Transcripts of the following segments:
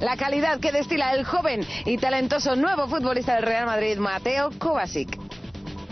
la calidad que destila el joven y talentoso nuevo futbolista del Real Madrid, Mateo Kovacic.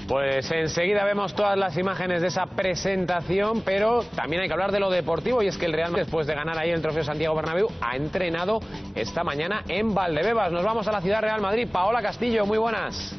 Pues enseguida vemos todas las imágenes de esa presentación, pero también hay que hablar de lo deportivo y es que el Real Madrid, después de ganar ahí el Trofeo Santiago Bernabéu, ha entrenado esta mañana en Valdebebas. Nos vamos a la ciudad Real Madrid. Paola Castillo, muy buenas.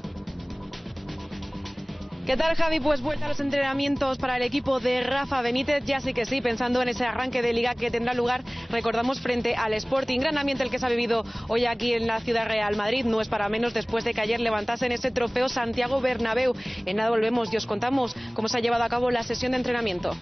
¿Qué tal, Javi? Pues vuelta a los entrenamientos para el equipo de Rafa Benítez. Ya sí que sí, pensando en ese arranque de liga que tendrá lugar, recordamos, frente al Sporting. Gran ambiente el que se ha vivido hoy aquí en la ciudad Real Madrid. No es para menos después de que ayer levantasen ese trofeo Santiago Bernabéu. En nada volvemos y os contamos cómo se ha llevado a cabo la sesión de entrenamiento.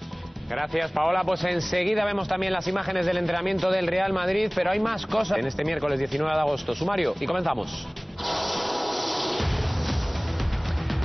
Gracias, Paola. Pues enseguida vemos también las imágenes del entrenamiento del Real Madrid, pero hay más cosas en este miércoles 19 de agosto. Sumario, y comenzamos.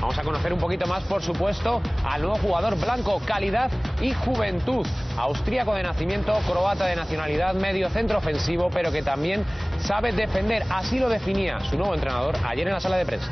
Vamos a conocer un poquito más, por supuesto, al nuevo jugador blanco, calidad y juventud. Austríaco de nacimiento, croata de nacionalidad, medio centro ofensivo, pero que también sabe defender. Así lo definía su nuevo entrenador ayer en la sala de prensa.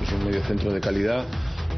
Es un medio centro de calidad,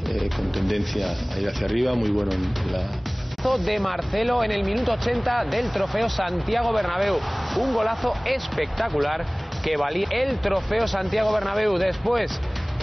eh, con tendencia a ir hacia arriba, muy bueno en la, de Marcelo en el minuto 80 del trofeo Santiago Bernabéu. Un golazo espectacular que valía el trofeo Santiago Bernabéu. Después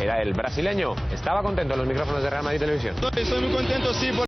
era el brasileño. Estaba contento en los micrófonos de Real Madrid Televisión. Estoy muy contento, sí, por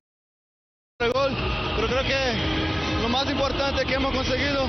el gol, pero creo que lo más importante que hemos conseguido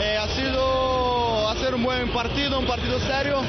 eh, ha sido hacer un buen partido, un partido serio.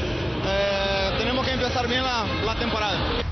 Eh, tenemos que empezar bien la, la temporada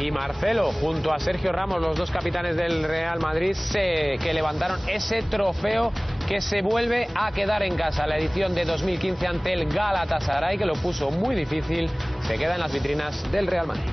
y Marcelo, junto a Sergio Ramos, los dos capitanes del Real Madrid, se, que levantaron ese trofeo que se vuelve a quedar en casa. La edición de 2015 ante el Galatasaray, que lo puso muy difícil, se queda en las vitrinas del Real Madrid.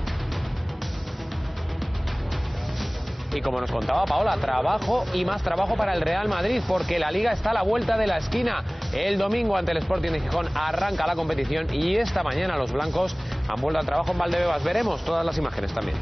Y como nos contaba Paola, trabajo y más trabajo para el Real Madrid, porque la liga está a la vuelta de la esquina. El domingo ante el Sporting de Gijón arranca la competición y esta mañana los blancos han vuelto al trabajo en Valdebebas. Veremos todas las imágenes también.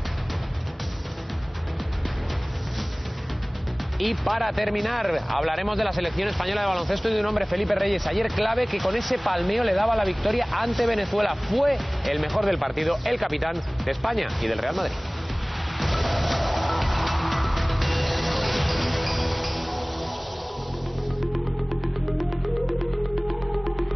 Y para terminar, hablaremos de la selección española de baloncesto y de un hombre, Felipe Reyes, ayer clave que con ese palmeo le daba la victoria ante Venezuela. Fue el mejor del partido, el capitán de España y del Real Madrid.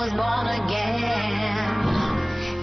Was born again.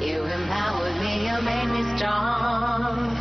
You empowered me, you made me strong.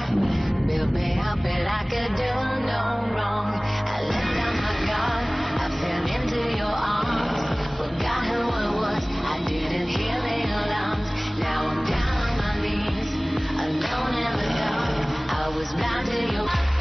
Built me up and I could do no wrong. I let down my guard, I fell into your arms. Forgot who I was, I didn't hear the alarms. Now I'm down on my knees, alone in the dark. I was bound to your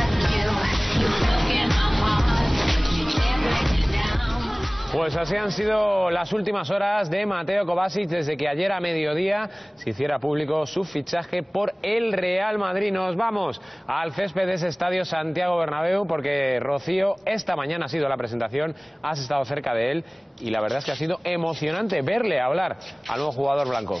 Pues así han sido las últimas horas de Mateo Kovacic desde que ayer a mediodía se hiciera público su fichaje por el Real Madrid. Nos vamos al césped de ese estadio Santiago Bernabéu porque Rocío esta mañana ha sido la presentación, has estado cerca de él y la verdad es que ha sido emocionante verle hablar al nuevo jugador blanco.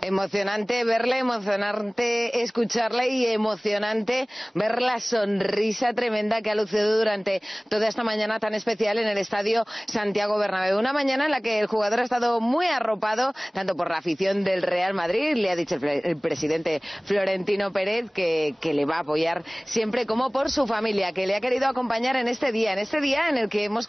Emocionante verle, emocionante escucharle y emocionante ver la sonrisa tremenda que ha lucido durante toda esta mañana tan especial en el estadio Santiago Bernabéu. Una mañana en la que el jugador ha estado muy arropado tanto por la afición del Real Madrid, le ha dicho el, presidente Florentino Pérez que, le va a apoyar siempre como por su familia, que le ha querido acompañar en este día, en este día en el que hemos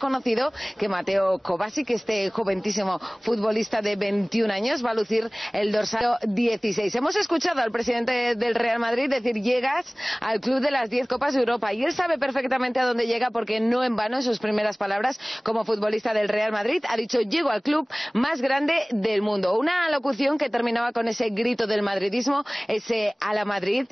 conocido que Mateo Kovacic, este joventísimo futbolista de 21 años, va a lucir el dorsal 16. Hemos escuchado al presidente del Real Madrid decir llegas al club de las 10 Copas de Europa y él sabe perfectamente a dónde llega porque no en vano en sus primeras palabras como futbolista del Real Madrid ha dicho llego al club más grande del mundo. Una locución que terminaba con ese grito del madridismo, ese a la Madrid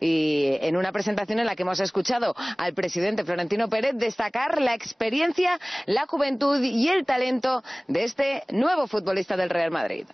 y en una presentación en la que hemos escuchado al presidente Florentino Pérez destacar la experiencia, la juventud y el talento de este nuevo futbolista del Real Madrid.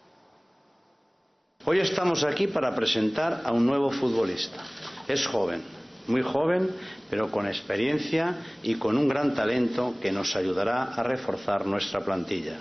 Hoy estamos aquí para presentar a un nuevo futbolista. Es joven, muy joven, pero con experiencia y con un gran talento que nos ayudará a reforzar nuestra plantilla.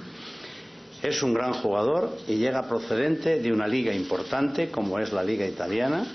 Es un gran jugador y llega procedente de una liga importante como es la Liga Italiana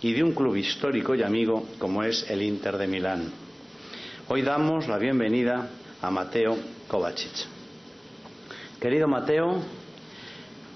y de un club histórico y amigo como es el Inter de Milán. Hoy damos la bienvenida a Mateo Kovacic. Querido Mateo,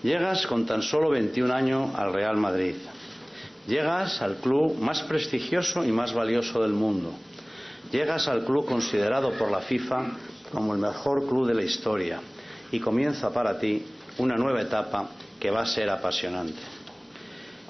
llegas con tan solo 21 años al Real Madrid. Llegas al club más prestigioso y más valioso del mundo. Llegas al club considerado por la FIFA como el mejor club de la historia y comienza para ti una nueva etapa que va a ser apasionante.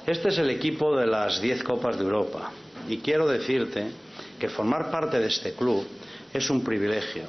Este es el equipo de las 10 Copas de Europa y quiero decirte que formar parte de este club es un privilegio,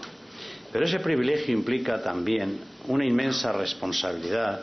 pero ese privilegio implica también una inmensa responsabilidad,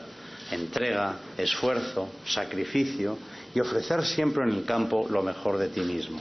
entrega, esfuerzo, sacrificio y ofrecer siempre en el campo lo mejor de ti mismo.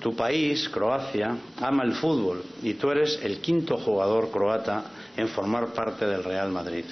Tu país, Croacia, ama el fútbol y tú eres el quinto jugador croata en formar parte del Real Madrid.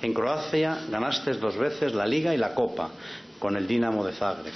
En Croacia ganaste dos veces la Liga y la Copa con el Dinamo de Zagreb.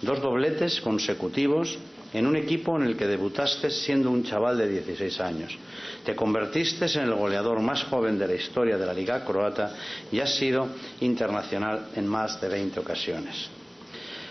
Dos dobletes consecutivos en un equipo en el que debutaste siendo un chaval de 16 años. Te convertiste en el goleador más joven de la historia de la Liga croata y has sido internacional en más de 20 ocasiones.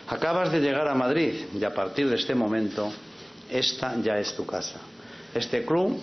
Acabas de llegar a Madrid y a partir de este momento esta ya es tu casa. Este club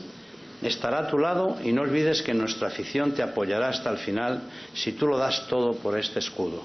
estará a tu lado y no olvides que nuestra afición te apoyará hasta el final si tú lo das todo por este escudo,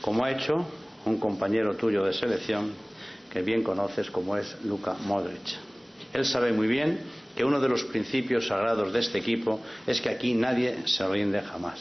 como ha hecho un compañero tuyo de selección que bien conoces como es Luka Modric. Él sabe muy bien que uno de los principios sagrados de este equipo es que aquí nadie se rinde jamás.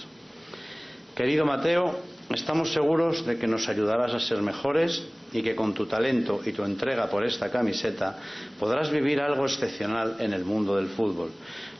Querido Mateo, estamos seguros de que nos ayudarás a ser mejores y que con tu talento y tu entrega por esta camiseta podrás vivir algo excepcional en el mundo del fútbol,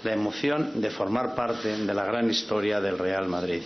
la emoción de formar parte de la gran historia del Real Madrid.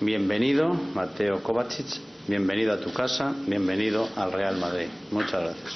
Bienvenido, Mateo Kovacic, bienvenido a tu casa, bienvenido al Real Madrid. Muchas gracias.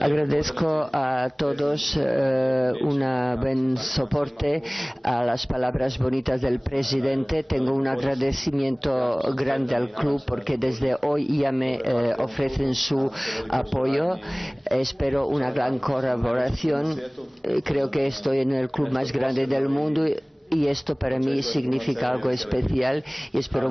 Agradezco a todos eh, un buen soporte a las palabras bonitas del presidente. Tengo un agradecimiento grande al club porque desde hoy ya me eh, ofrecen su apoyo. Espero una gran colaboración. Eh, creo que estoy en el club más grande del mundo y esto para mí significa algo especial y espero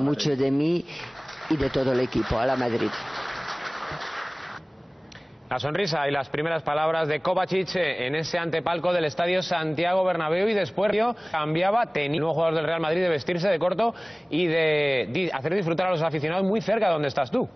mucho de mí y de todo el equipo. A la Madrid. La sonrisa y las primeras palabras de Kovacic en ese antepalco del estadio Santiago Bernabéu y después cambiaba, tenía el nuevo jugador del Real Madrid de vestirse de corto y de hacer disfrutar a los aficionados muy cerca de donde estás tú.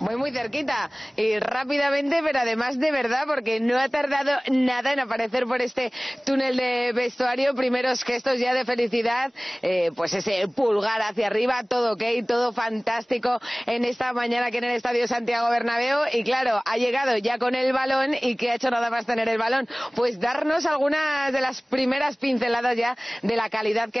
Muy, muy cerquita y rápidamente, pero además de verdad, porque no ha tardado nada en aparecer por este túnel de vestuario. Primeros gestos ya de felicidad, eh, pues ese pulgar hacia arriba, todo ok, todo fantástico en esta mañana aquí en el Estadio Santiago Bernabéu. Y claro, ha llegado ya con el balón y que ha hecho nada más tener el balón, pues darnos algunas de las primeras pinceladas ya de la calidad que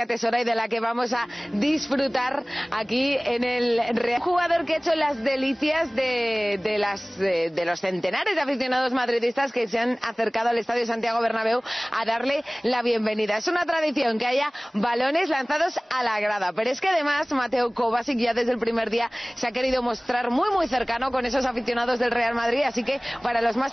atesora y de la que vamos a disfrutar aquí en el Real. Jugador que ha hecho las delicias de, las, de, los centenares de aficionados madridistas que se han acercado al Estadio Santiago Bernabéu a darle la bienvenida. Es una tradición que haya balones lanzados a la grada, pero es que además Mateo Kovacic ya desde el primer día se ha querido mostrar muy muy cercano con esos aficionados del Real Madrid, así que para los más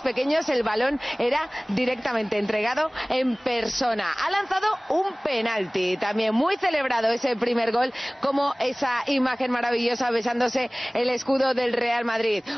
pequeños el balón era directamente entregado en persona. Ha lanzado un penalti, también muy celebrado ese primer gol, como esa imagen maravillosa besándose el escudo del Real Madrid.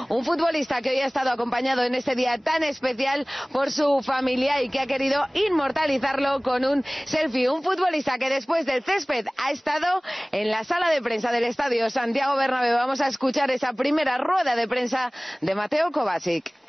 Un futbolista que hoy ha estado acompañado en este día tan especial por su familia y que ha querido inmortalizarlo con un selfie. Un futbolista que después del césped ha estado en la sala de prensa del estadio Santiago Bernabéu. Vamos a escuchar esa primera rueda de prensa de Mateo Kovacic.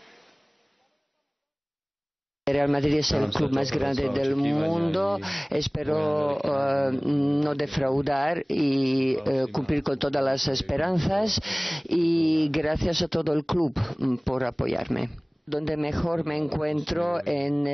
Real Madrid es el club más grande del mundo. Espero eh, no defraudar y eh, cumplir con todas las esperanzas. Y gracias a todo el club mm, por apoyarme donde mejor me encuentro en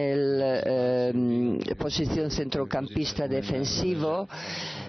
la posición centrocampista defensivo.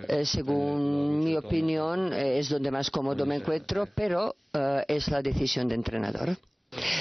Eh, según mi opinión, eh, es donde más cómodo me encuentro, pero eh, es la decisión del entrenador.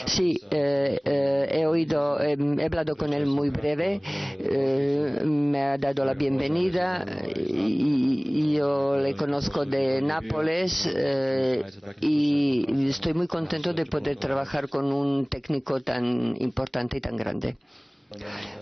Sí, eh, eh, he oído, eh, he hablado con él muy breve, eh, me ha dado la bienvenida y, y yo le conozco de Nápoles eh, y estoy muy contento de poder trabajar con un técnico tan importante y tan grande.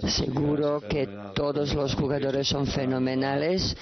Seguro que todos los jugadores son fenomenales,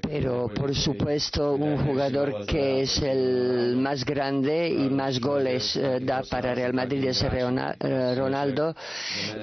pero por supuesto un jugador que es el más grande y más goles eh, da para Real Madrid es eh, Ronaldo.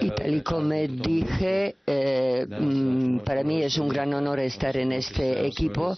Y tal y como dije, eh, mm, para mí es un gran honor estar en este equipo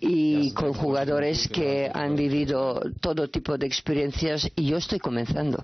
y con jugadores que han vivido todo tipo de experiencias y yo estoy comenzando.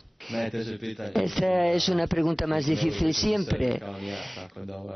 Esta es una pregunta más difícil siempre.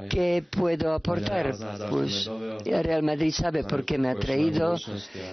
¿Qué puedo aportar? Pues Real Madrid sabe por qué me ha traído,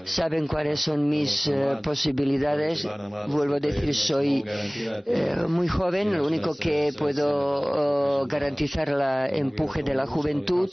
saben cuáles son mis eh, posibilidades. Vuelvo a decir, soy eh, muy joven, lo único que puedo eh, garantizar el empuje de la juventud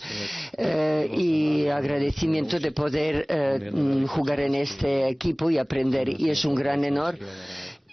eh, y agradecimiento de poder eh, jugar en este equipo y aprender. Y es un gran honor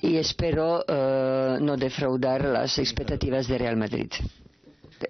y espero eh, no defraudar las expectativas de Real Madrid.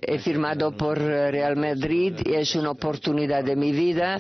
He firmado por eh, Real Madrid y es una oportunidad de mi vida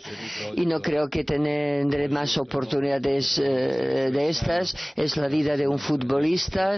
y no creo que tendré más oportunidades eh, de estas. Es la vida de un futbolista.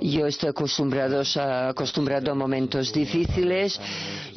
Yo estoy acostumbrado a, acostumbrado a momentos difíciles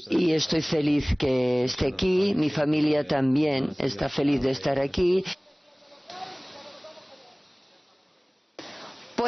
y estoy feliz que esté aquí. Mi familia también está feliz de estar aquí.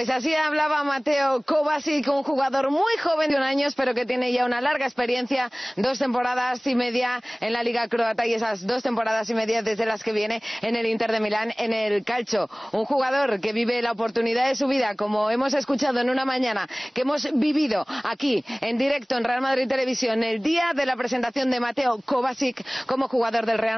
Pues así hablaba Mateo Kovacic, un jugador muy joven de un año, pero que tiene ya una larga experiencia, dos temporadas y media en la Liga Croata y esas dos temporadas y media desde las que viene en el Inter de Milán en el Calcio. Un jugador que vive la oportunidad de su vida, como hemos escuchado en una mañana, que hemos vivido aquí en directo en Real Madrid Televisión, el día de la presentación de Mateo Kovacic como jugador del Real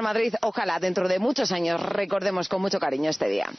Madrid. Ojalá dentro de muchos años recordemos con mucho cariño este día.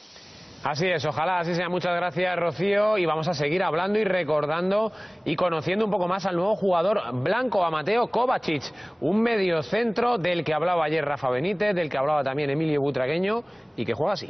Así es, ojalá así sea. Muchas gracias, Rocío. Y vamos a seguir hablando y recordando y conociendo un poco más al nuevo jugador blanco, a Mateo Kovacic, un mediocentro del que hablaba ayer Rafa Benítez, del que hablaba también Emilio Butragueño y que juega así.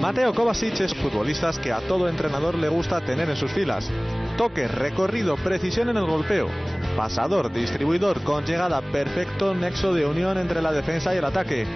Mateo Kovacic es futbolistas que a todo entrenador le gusta tener en sus filas. Toque, recorrido, precisión en el golpeo. Pasador, distribuidor, con llegada perfecto, nexo de unión entre la defensa y el ataque.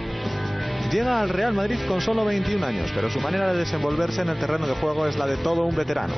Llega al Real Madrid con solo 21 años, pero su manera de desenvolverse en el terreno de juego es la de todo un veterano.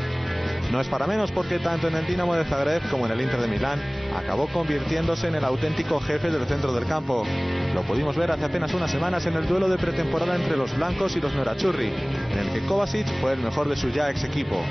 No es para menos porque tanto en el Dinamo de Zagreb como en el Inter de Milán acabó convirtiéndose en el auténtico jefe del centro del campo. Lo pudimos ver hace apenas unas semanas en el duelo de pretemporada entre los blancos y los Nerazzurri, en el que Kovacic fue el mejor de su ya ex equipo.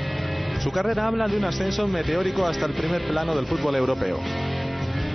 Su carrera habla de un ascenso meteórico hasta el primer plano del fútbol europeo.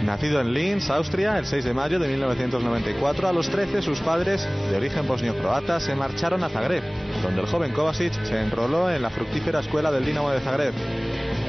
Nacido en Linz, Austria, el 6 de mayo de 1994, a los 13 sus padres, de origen bosnio-croata, se marcharon a Zagreb, donde el joven Kovacic se enroló en la fructífera escuela del Dinamo de Zagreb.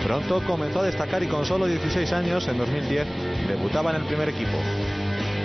Pronto comenzó a destacar y con solo 16 años, en 2010, debutaba en el primer equipo.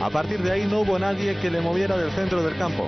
A partir de ahí no hubo nadie que le moviera del centro del campo.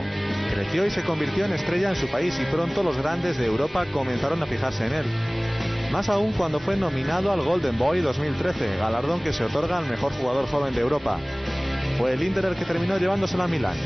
Creció y se convirtió en estrella en su país y pronto los grandes de Europa comenzaron a fijarse en él. Más aún cuando fue nominado al Golden Boy 2013, galardón que se otorga al mejor jugador joven de Europa. Fue el Inter el que terminó llevándoselo a Milán.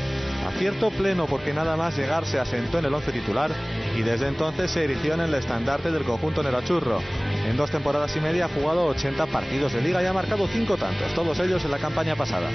Acierto pleno porque nada más llegar se asentó en el once titular y desde entonces se erigió en el estandarte del conjunto nerachurro. En dos temporadas y media ha jugado 80 partidos de liga y ha marcado 5 tantos, todos ellos en la campaña pasada.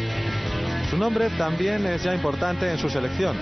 Su nombre también es ya importante en su selección.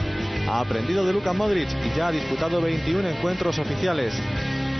Ha aprendido de Luka Modric y ya ha disputado 21 encuentros oficiales.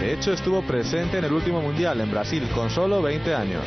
De hecho, estuvo presente en el último Mundial en Brasil con solo 20 años.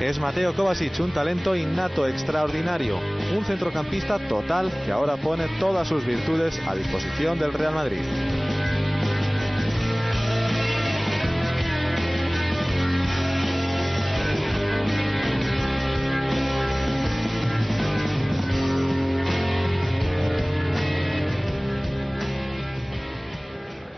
Es Mateo Kovacic, un talento innato extraordinario, un centrocampista total que ahora pone todas sus virtudes a disposición del Real Madrid.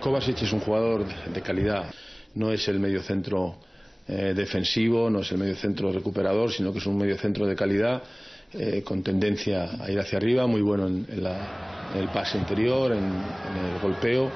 Kovacic es un jugador de calidad, no es el mediocentro eh, defensivo, no es el mediocentro recuperador, sino que es un mediocentro de calidad eh, con tendencia a ir hacia arriba, muy bueno en, la- en el pase interior, en, el golpeo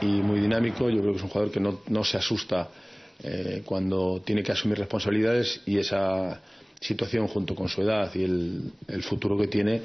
y muy dinámico. Yo creo que es un jugador que no, no se asusta eh, cuando tiene que asumir responsabilidades y esa situación junto con su edad y el, el futuro que tiene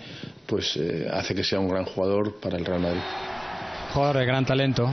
pues eh, hace que sea un gran jugador para el Real Madrid. Jugador de gran talento,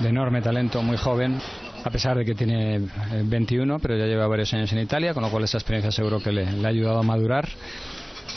de enorme talento, muy joven, a pesar de que tiene eh, 21, pero ya lleva varios años en Italia, con lo cual esa experiencia seguro que le, ha ayudado a madurar.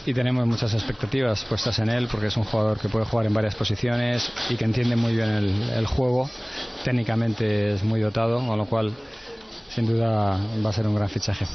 Y tenemos muchas expectativas puestas en él, porque es un jugador que puede jugar en varias posiciones y que entiende muy bien el juego. Técnicamente es muy dotado, con lo cual sin duda va a ser un gran fichaje.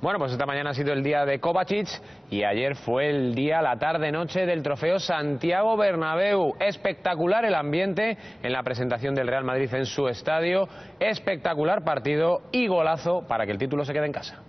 Bueno, pues esta mañana ha sido el día de Kovacic y ayer fue el día, la tarde-noche del trofeo Santiago Bernabéu. Espectacular el ambiente en la presentación del Real Madrid en su estadio. Espectacular partido y golazo para que el título se quede en casa.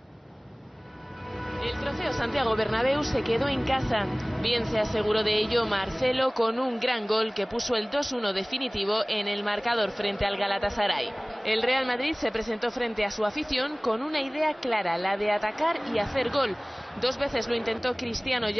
Santiago Bernabéu se quedó en casa. Bien se aseguró de ello Marcelo con un gran gol que puso el 2-1 definitivo en el marcador frente al Galatasaray. El Real Madrid se presentó frente a su afición con una idea clara, la de atacar y hacer gol. Dos veces lo intentó Cristiano